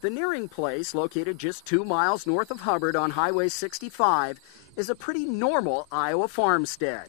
The Nearing Place, located just two miles north of Hubbard on Highway 65, is a pretty normal Iowa farmstead.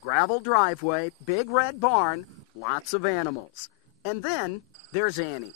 Gravel driveway, big red barn, lots of animals. And then there's Annie.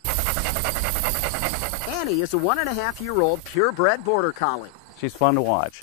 Annie is a one and a half year old purebred border collie. She's fun to watch.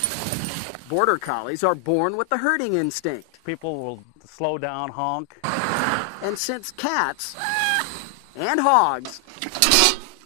Border collies are born with the herding instinct. People will slow down, honk. And since cats and hogs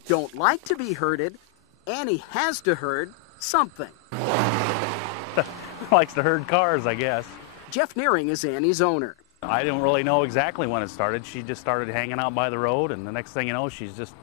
don't like to be herded, Annie has to herd something. Likes to herd cars, I guess. Jeff Nearing is Annie's owner. I don't really know exactly when it started. She just started hanging out by the road, and the next thing you know, she's just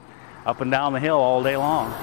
up and down the hill all day long.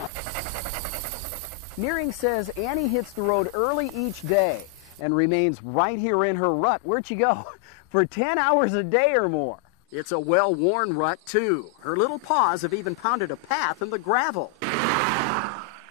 Nearing says Annie hits the road early each day and remains right here in her rut. Where'd she go? For 10 hours a day or more. It's a well worn rut, too. Her little paws have even pounded a path in the gravel.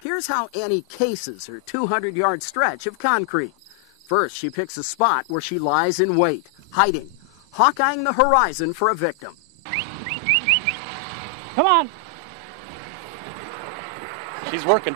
Here's how Annie cases her 200 yard stretch of concrete. First, she picks a spot where she lies in wait, hiding, hawkeyeing the horizon for a victim. Come on. She's working.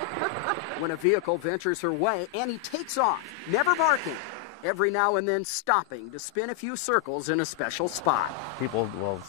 When a vehicle ventures her way, Annie takes off, never barking, every now and then stopping to spin a few circles in a special spot. People will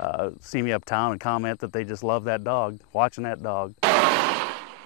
uh, see me uptown and comment that they just love that dog, watching that dog.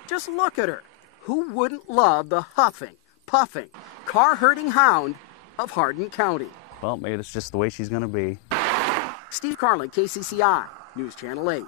Just look at her. Who wouldn't love the huffing, puffing, car herding hound of Hardin County? Well, maybe it's just the way she's going to be. Steve Carlin, KCCI, News Channel 8.